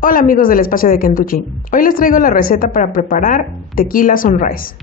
Hola amigos del espacio de Kentucky. Hoy les traigo la receta para preparar tequila sunrise.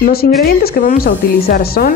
Los ingredientes que vamos a utilizar son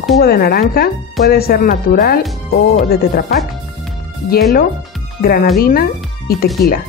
jugo de naranja, puede ser natural o de tetrapac, hielo, granadina y tequila.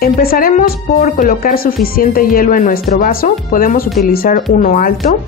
Empezaremos por colocar suficiente hielo en nuestro vaso, podemos utilizar uno alto.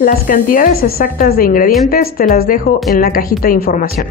Las cantidades exactas de ingredientes te las dejo en la cajita de información.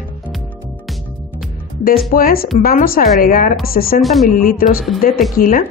Después vamos a agregar 60 mililitros de tequila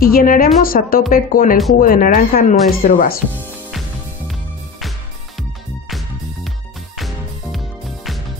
y llenaremos a tope con el jugo de naranja nuestro vaso.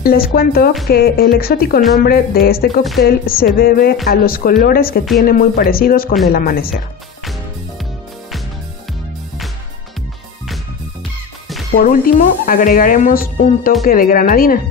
Les cuento que el exótico nombre de este cóctel se debe a los colores que tiene muy parecidos con el amanecer. Por último, agregaremos un toque de granadina.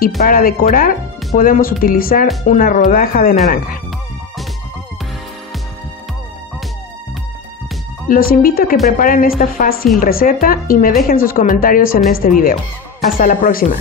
Y para decorar, podemos utilizar una rodaja de naranja. Los invito a que preparen esta fácil receta y me dejen sus comentarios en este video. Hasta la próxima.